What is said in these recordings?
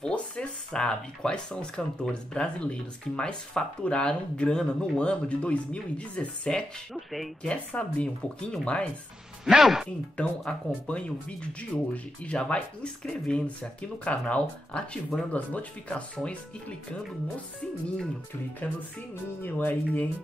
Você sabe quais são os cantores brasileiros que mais faturaram grana no ano de 2017? Não sei. Quer saber um pouquinho mais? Não! Então acompanhe o vídeo de hoje e já vai inscrevendo-se aqui no canal, ativando as notificações e clicando no sininho. Clica no sininho aí, hein?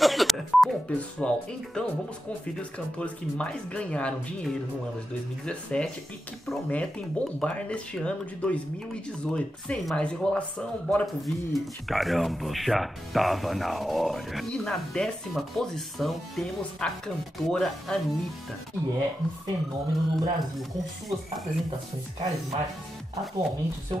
Bom, pessoal, então vamos conferir os cantores que mais ganharam dinheiro no ano de 2017 e que prometem bombar neste ano de 2018. Sem mais enrolação, bora pro vídeo. Caramba, já tava na hora. E na décima posição temos a cantora Anitta, que é um fenômeno no Brasil, com suas apresentações carismáticas. Atualmente o seu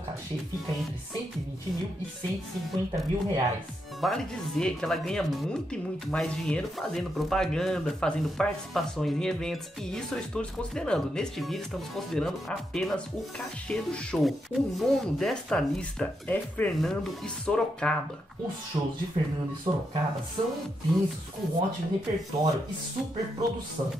cachê fica entre 120 mil e 150 mil reais. Vale dizer que ela ganha muito e muito mais dinheiro fazendo propaganda, fazendo participações em eventos, e isso eu estou desconsiderando. Neste vídeo estamos considerando apenas o cachê do show. O nono desta lista é Fernando e Sorocaba. Os shows de Fernando e Sorocaba são intensos, com ótimo repertório e super produção.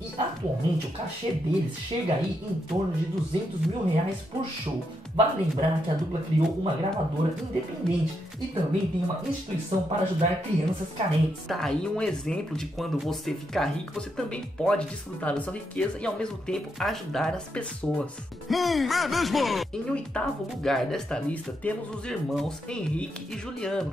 E atualmente o cachê deles chega aí em torno de 200 mil reais por show. Vale lembrar que a dupla criou uma gravadora independente e também tem uma instituição para ajudar crianças carentes. Tá aí um de quando você ficar rico, você também pode desfrutar da sua riqueza e ao mesmo tempo ajudar as pessoas. Hum, é mesmo? Em oitavo lugar desta lista temos os irmãos Henrique e Juliano,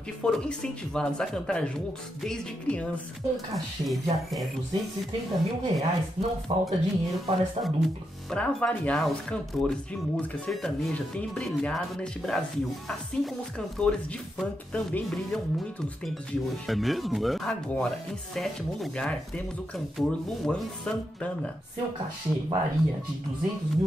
que foram incentivados a cantar juntos desde criança. Com um cachê de até 230 mil reais, não falta dinheiro para esta dupla. Para variar, os cantores de música sertaneja têm brilhado neste Brasil, assim como os cantores de funk também brilham muito nos tempos de hoje. É mesmo, é? Agora, em sétimo lugar, temos o cantor Luan Santana. Seu cachê varia de 200 mil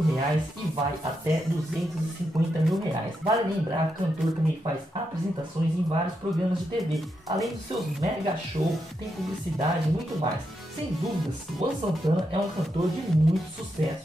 reais e vai até 250 mil reais. Vale lembrar que o cantor também faz apresentações em vários programas de TV, além dos seus mega shows, tem publicidade e muito mais. Sem dúvidas, Luan Santana é um cantor de muito sucesso.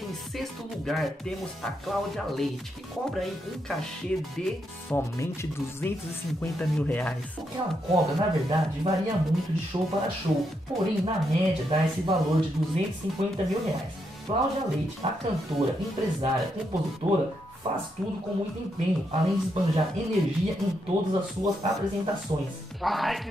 Em sexto lugar, temos a Cláudia Leite, que cobra aí um cachê de somente 250 mil reais. O que ela cobra, na verdade, varia muito de show para show, porém, na média, dá esse valor de 250 mil reais. Cláudia Leite, a cantora, empresária, compositora, faz tudo com muito empenho, além de esbanjar energia em todas as suas apresentações. Ai, que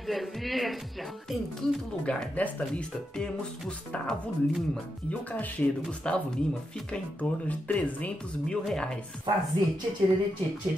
delícia! Em quinto lugar desta lista temos Gustavo Lima. E o cachê do Gustavo Lima fica em torno de 300 mil reais. Fazer tchê tchê tchê tchê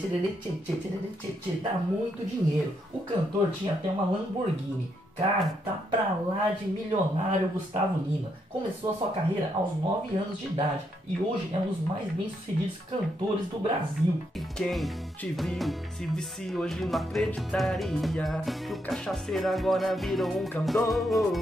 tchê tchê dá muito dinheiro. O cantor tinha até uma Lamborghini. Cara, tá pra lá de milionário Gustavo Lima Começou a sua carreira aos 9 anos de idade e hoje é um dos mais bem-sucedidos cantores do Brasil. E quem te viu se visse hoje não acreditaria que o cachaceiro agora virou um cantor.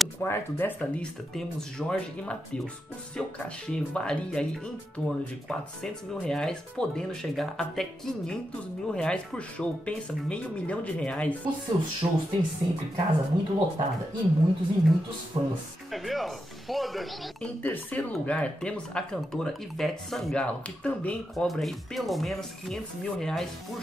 em quarto desta lista temos Jorge e Matheus. O seu cachê varia aí em torno de 400 mil reais, podendo chegar até 500 mil reais por show. Pensa, meio milhão de reais. Os seus shows têm sempre casa muito lotada e muitos e muitos fãs. É mesmo? Foda-se. Em terceiro lugar, temos a cantora Ivete Sangalo, que também cobra aí pelo menos 500 mil reais por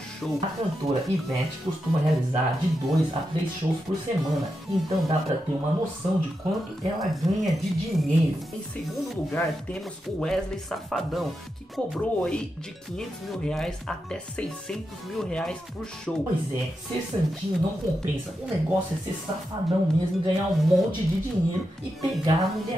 show. A cantora Ivete costuma realizar de 2 a 3 shows por semana, então dá para ter uma noção de quanto ela ganha de dinheiro. Em segundo lugar, temos o Wesley Safadão, que cobrou aí de 500 mil reais até 600 mil reais por show. Pois é, ser santinho não compensa. O negócio é ser safadão mesmo, ganhar um monte de dinheiro e pegar a mulher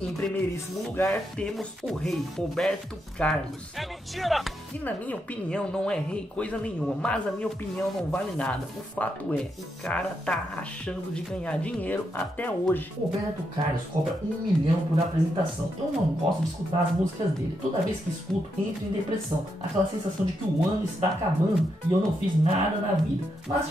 Em primeiríssimo lugar, temos o rei Roberto Carlos. É mentira! Que na minha opinião não é rei coisa nenhuma, mas a minha opinião não vale nada. O fato é, o cara tá achando de ganhar dinheiro até hoje. Roberto Carlos cobra um milhão por apresentação. Eu não gosto de escutar as músicas dele. Toda vez que escuto, entro em depressão. Aquela sensação de que o ano está acabando e eu não fiz nada na vida. Mas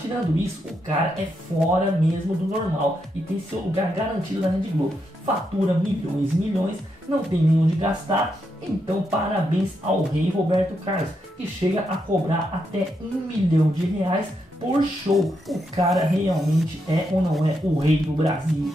tirando isso, o cara é fora mesmo do normal e tem seu lugar garantido na Rede Globo fatura milhões e milhões, não tem onde gastar. Então, parabéns ao rei Roberto Carlos, que chega a cobrar até um milhão de reais por show. O cara realmente é ou não é o rei do Brasil.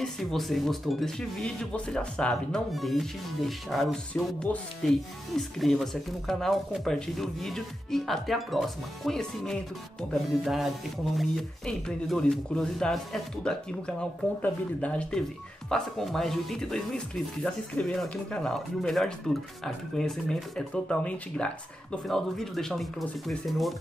E se você gostou deste vídeo, você já sabe, não deixe de deixar o seu gostei. Inscreva-se aqui no canal, compartilhe o vídeo e até a próxima. Conhecimento, contabilidade, economia, empreendedorismo, curiosidades, é tudo aqui no canal Contabilidade TV. Faça com mais de 82 mil inscritos que já se inscreveram aqui no canal. E o melhor de tudo, aqui o conhecimento é totalmente grátis. No final do vídeo, vou deixar um link para você conhecer meu outro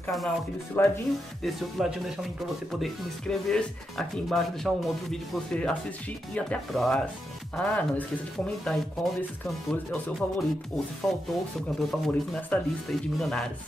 canal aqui desse ladinho. Desse outro ladinho, deixar um link para você poder inscrever-se. Aqui embaixo, deixar um outro vídeo para você assistir. E até a próxima. Ah, não esqueça de comentar em qual desses cantores é o seu favorito. Ou se faltou o seu cantor favorito nessa lista aí de milionários.